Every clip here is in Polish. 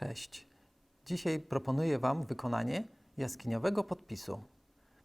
Cześć. Dzisiaj proponuję Wam wykonanie jaskiniowego podpisu.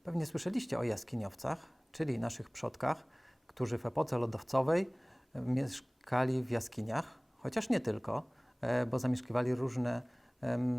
Pewnie słyszeliście o jaskiniowcach, czyli naszych przodkach, którzy w epoce lodowcowej mieszkali w jaskiniach, chociaż nie tylko, e, bo zamieszkiwali różne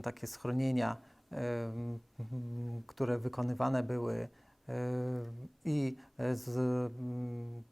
takie schronienia, które wykonywane były e, i z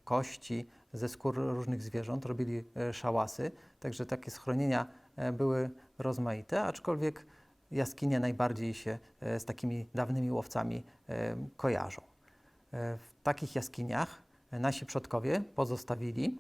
kości, ze skór różnych zwierząt, robili e, szałasy, także takie schronienia były rozmaite, aczkolwiek jaskinie najbardziej się e, z takimi dawnymi łowcami e, kojarzą. E, W takich jaskiniach e, nasi przodkowie pozostawili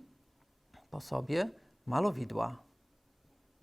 po sobie malowidła.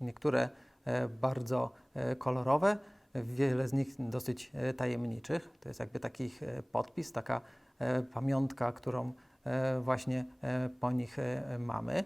Niektóre e, bardzo e, kolorowe, wiele z nich dosyć e, tajemniczych. To jest jakby taki e, podpis, taka e, pamiątka, którą e, właśnie e, po nich e, mamy.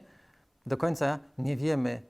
Do końca nie wiemy,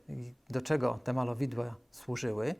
do czego te malowidła służyły.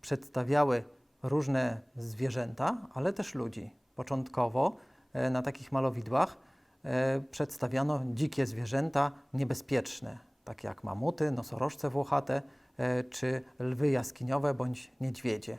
Przedstawiały różne zwierzęta, ale też ludzi. Początkowo e, na takich malowidłach e, przedstawiano dzikie zwierzęta niebezpieczne, takie jak mamuty, nosorożce włochate e, czy lwy jaskiniowe bądź niedźwiedzie.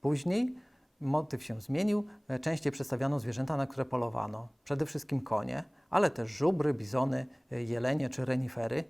Później motyw się zmienił, częściej przedstawiano zwierzęta, na które polowano. Przede wszystkim konie, ale też żubry, bizony, e, jelenie czy renifery.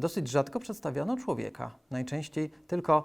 Dosyć rzadko przedstawiano człowieka, najczęściej tylko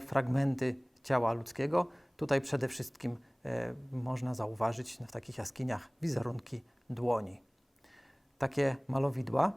fragmenty ciała ludzkiego. Tutaj przede wszystkim e, można zauważyć w takich jaskiniach wizerunki dłoni. Takie malowidła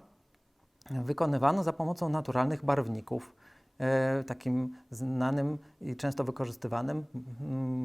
wykonywano za pomocą naturalnych barwników. E, takim znanym i często wykorzystywanym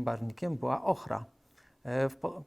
barwnikiem była ochra,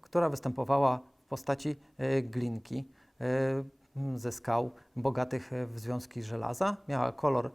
która występowała postaci e, glinki e, m, ze skał bogatych e, w związki żelaza. Miała kolor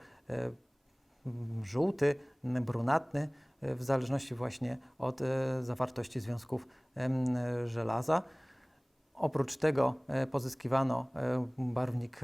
żółty, brunatny, w zależności właśnie od zawartości związków żelaza. Oprócz tego pozyskiwano barwnik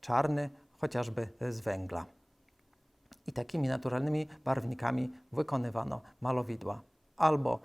czarny, chociażby z węgla. I takimi naturalnymi barwnikami wykonywano malowidła. Albo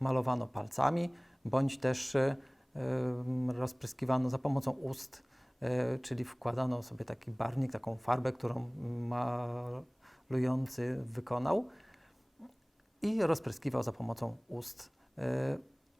malowano palcami, bądź też e, rozpryskiwano za pomocą ust, e, czyli wkładano sobie taki barwnik, taką farbę, którą malujący wykonał i rozpryskiwał za pomocą ust, e,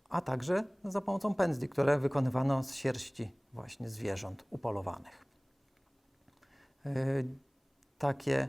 a także za pomocą pędzli, które wykonywano z sierści właśnie zwierząt upolowanych. Takie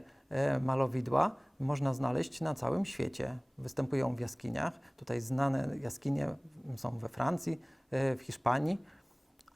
malowidła można znaleźć na całym świecie. Występują w jaskiniach. Tutaj znane jaskinie są we Francji, e, w Hiszpanii,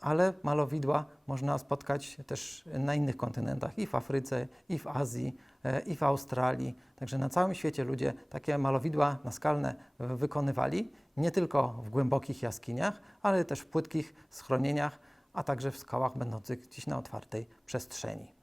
ale malowidła można spotkać też na innych kontynentach, i w Afryce, i w Azji, e, i w Australii. Także na całym świecie ludzie takie malowidła naskalne e, wykonywali, nie tylko w głębokich jaskiniach, ale też w płytkich schronieniach, a także w skałach będących gdzieś na otwartej przestrzeni.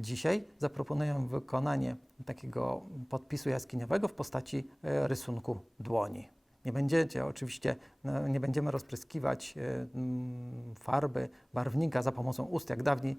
Dzisiaj zaproponuję wykonanie takiego podpisu jaskiniowego w postaci e, rysunku dłoni. Nie będziecie oczywiście, no, nie będziemy rozpryskiwać e, mm, farby, barwnika za pomocą ust, jak dawni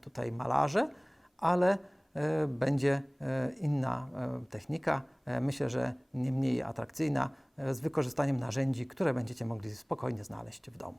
tutaj malarze, ale e, będzie e, inna e, technika, e, myślę, że nie mniej atrakcyjna, e, z wykorzystaniem narzędzi, które będziecie mogli spokojnie znaleźć w domu.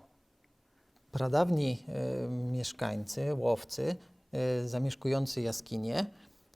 Pradawni e, mieszkańcy, łowcy, e, zamieszkujący jaskinie,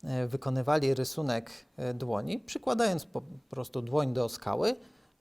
e, wykonywali rysunek e, dłoni, przykładając po prostu dłoń do skały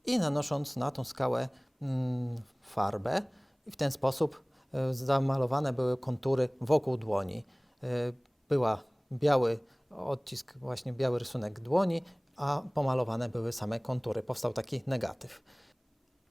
i nanosząc na tą skałę mm, farbę. I w ten sposób e, zamalowane były kontury wokół dłoni. E, Była biały odcisk, właśnie biały rysunek dłoni, a pomalowane były same kontury. Powstał taki negatyw.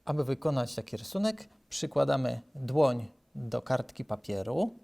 Aby wykonać taki rysunek, przykładamy dłoń do kartki papieru,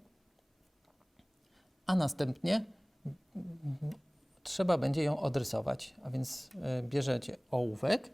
a następnie trzeba będzie ją odrysować. A więc e, bierzecie ołówek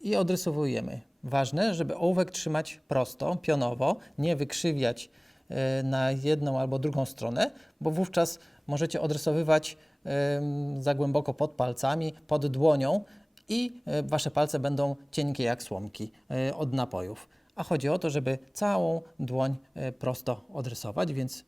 i odrysowujemy. Ważne, żeby ołówek trzymać prosto, pionowo, nie wykrzywiać e, na jedną albo drugą stronę, bo wówczas możecie odrysowywać za głęboko pod palcami, pod dłonią i e, wasze palce będą cienkie jak słomki od napojów. A chodzi o to, żeby całą dłoń prosto odrysować, więc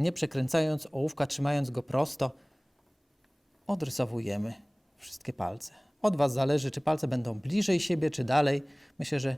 nie przekręcając ołówka, trzymając go prosto, odrysowujemy wszystkie palce. Od Was zależy, czy palce będą bliżej siebie, czy dalej. Myślę, że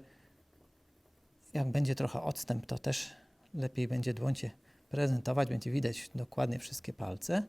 jak będzie trochę odstęp, to też lepiej będzie dłoń się prezentować, będzie widać dokładnie wszystkie palce.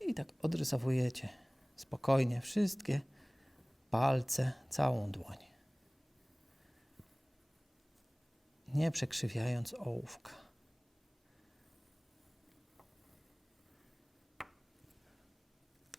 I tak odrysowujecie spokojnie wszystkie palce, całą dłoń. Nie przekrzywiając ołówka.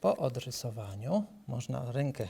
Po odrysowaniu można rękę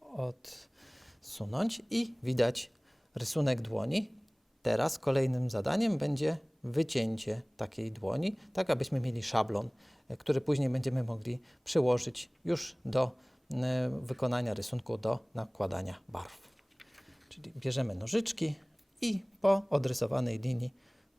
odsunąć i widać rysunek dłoni. Teraz kolejnym zadaniem będzie wycięcie takiej dłoni, tak abyśmy mieli szablon, e, który później będziemy mogli przyłożyć już do e, wykonania rysunku, do nakładania barw. Czyli bierzemy nożyczki i po odrysowanej linii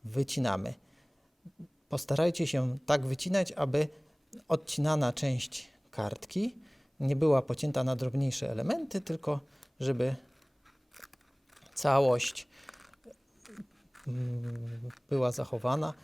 wycinamy. Postarajcie się tak wycinać, aby odcinana część kartki nie była pocięta na drobniejsze elementy, tylko żeby całość mm, była zachowana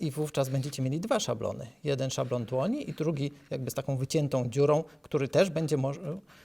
i wówczas będziecie mieli dwa szablony. Jeden szablon dłoni i drugi jakby z taką wyciętą dziurą, który też będzie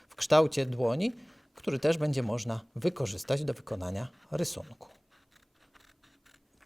w kształcie dłoni, który też będzie można wykorzystać do wykonania rysunku.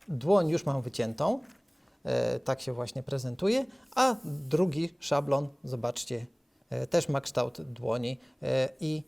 Dłoń już mam wyciętą, tak się właśnie prezentuje, a drugi szablon, zobaczcie, e, też ma kształt dłoni e, i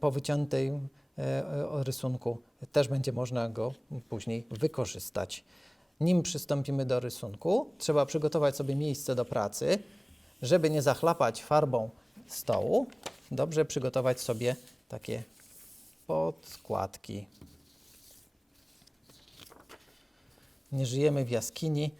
po wyciętym e, rysunku też będzie można go później wykorzystać. Nim przystąpimy do rysunku, trzeba przygotować sobie miejsce do pracy, żeby nie zachlapać farbą stołu. Dobrze przygotować sobie takie podkładki. Nie żyjemy w jaskini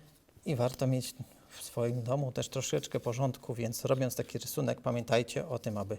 i warto mieć w swoim domu też troszeczkę porządku, więc robiąc taki rysunek, pamiętajcie o tym, aby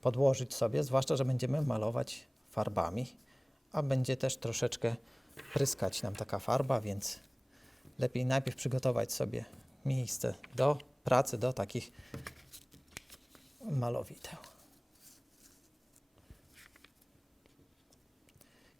podłożyć sobie, zwłaszcza, że będziemy malować farbami, a będzie też troszeczkę pryskać nam taka farba, więc lepiej najpierw przygotować sobie miejsce do pracy, do takich malowideł.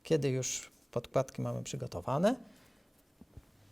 Kiedy już podkładki mamy przygotowane,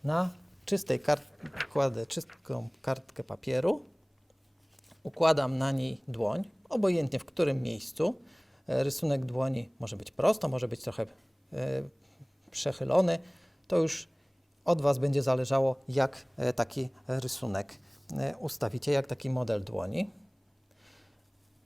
na czystej kartce kładę czystą kartkę papieru, układam na niej dłoń, obojętnie w którym miejscu. E, Rysunek dłoni może być prosto, może być trochę e, przechylony. To już od Was będzie zależało, jak e, taki rysunek ustawicie, jak taki model dłoni.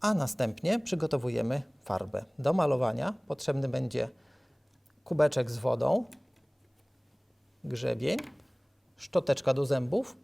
A następnie przygotowujemy farbę. Do malowania potrzebny będzie kubeczek z wodą, grzebień, szczoteczka do zębów.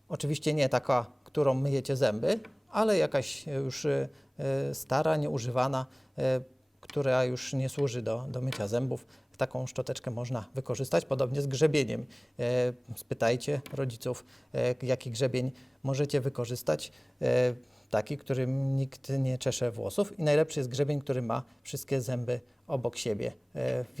Oczywiście nie taka, którą myjecie zęby, ale jakaś już e, e, stara, nieużywana, e, która już nie służy do, do mycia zębów. Taką szczoteczkę można wykorzystać, podobnie z grzebieniem. E, Spytajcie rodziców, e, jaki grzebień możecie wykorzystać. E, Taki, którym nikt nie czesze włosów i najlepszy jest grzebień, który ma wszystkie zęby obok siebie e, w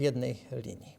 jednej linii.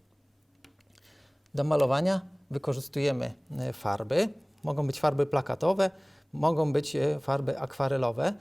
Do malowania wykorzystujemy e, farby. Mogą być farby plakatowe, mogą być e, farby akwarelowe.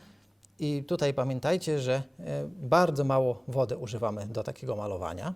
I tutaj pamiętajcie, że e, bardzo mało wody używamy do takiego malowania.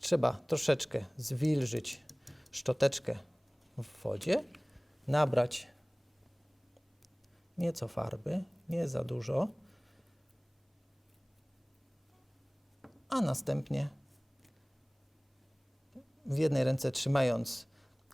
Trzeba troszeczkę zwilżyć szczoteczkę w wodzie, nabrać nieco farby, nie za dużo, a następnie w jednej ręce trzymając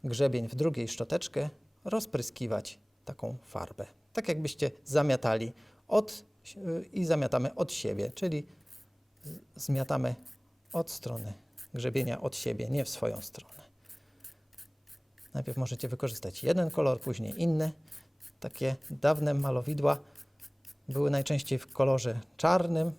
grzebień, w drugiej szczoteczkę, rozpryskiwać taką farbę. Tak jakbyście zamiatali od, i zamiatamy od siebie, czyli zmiatamy od strony grzebienia, od siebie, nie w swoją stronę. Najpierw możecie wykorzystać jeden kolor, później inny. Takie dawne malowidła były najczęściej w kolorze czarnym,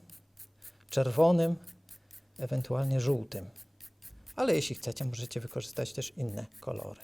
czerwonym, ewentualnie żółtym. Ale jeśli chcecie, możecie wykorzystać też inne kolory.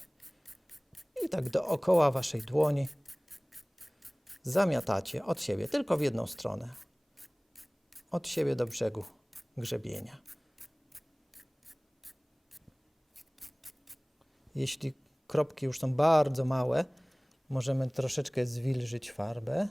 I tak dookoła waszej dłoni zamiatacie od siebie, tylko w jedną stronę. Od siebie do brzegu grzebienia. Jeśli kropki już są bardzo małe, możemy troszeczkę zwilżyć farbę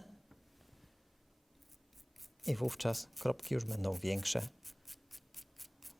i wówczas kropki już będą większe,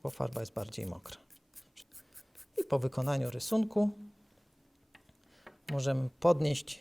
bo farba jest bardziej mokra. I po wykonaniu rysunku możemy podnieść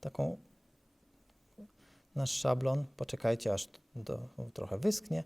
taką nasz szablon. Poczekajcie, aż do, trochę wyschnie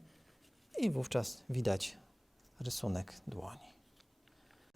i wówczas widać rysunek dłoni.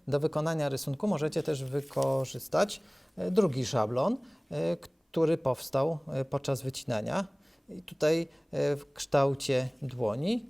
Do wykonania rysunku możecie też wykorzystać e, drugi szablon, e, który powstał e, podczas wycinania. I tutaj w kształcie dłoni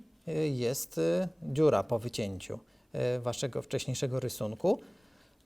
jest dziura po wycięciu waszego wcześniejszego rysunku.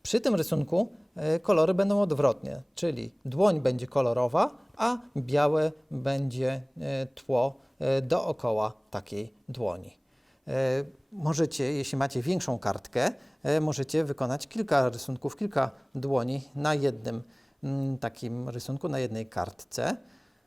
Przy tym rysunku e, kolory będą odwrotnie, czyli dłoń będzie kolorowa, a białe będzie e, tło e, dookoła takiej dłoni. E, Możecie, jeśli macie większą kartkę, e, możecie wykonać kilka rysunków, kilka dłoni na jednym mm, takim rysunku, na jednej kartce.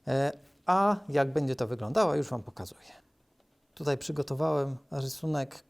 E, A jak będzie to wyglądało, już Wam pokazuję. Tutaj przygotowałem rysunek,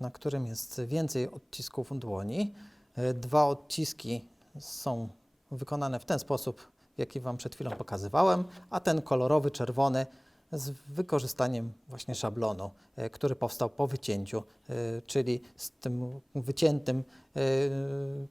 na którym jest więcej odcisków dłoni. E, Dwa odciski są wykonane w ten sposób, jaki Wam przed chwilą pokazywałem, a ten kolorowy, czerwony z wykorzystaniem właśnie szablonu, e, który powstał po wycięciu, e, czyli z tym wyciętym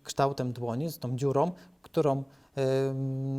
kształtem dłoni, z tą dziurą, którą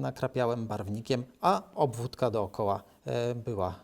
nakrapiałem barwnikiem, a obwódka dookoła była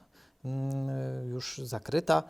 mm, już zakryta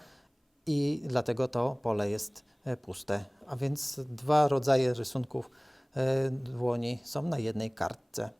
i dlatego to pole jest e, puste. A więc dwa rodzaje rysunków e, dłoni są na jednej kartce.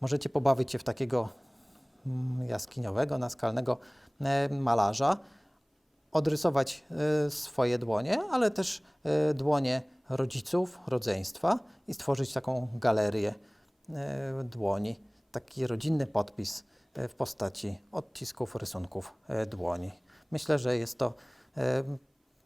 Możecie pobawić się w takiego mm, jaskiniowego, naskalnego e, malarza, odrysować swoje dłonie, ale też dłonie rodziców, rodzeństwa i stworzyć taką galerię dłoni, taki rodzinny podpis w postaci odcisków, rysunków dłoni. Myślę, że jest to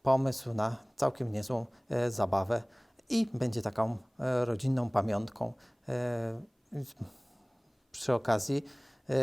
pomysł na całkiem niezłą e, zabawę i będzie taką e, rodzinną pamiątką. E, Przy okazji e,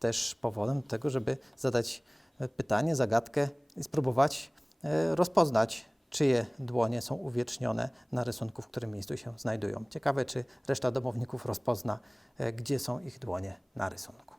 też powodem tego, żeby zadać e, pytanie, zagadkę i spróbować e, rozpoznać, czyje dłonie są uwiecznione na rysunku, w którym miejscu się znajdują. Ciekawe, czy reszta domowników rozpozna, e, gdzie są ich dłonie na rysunku.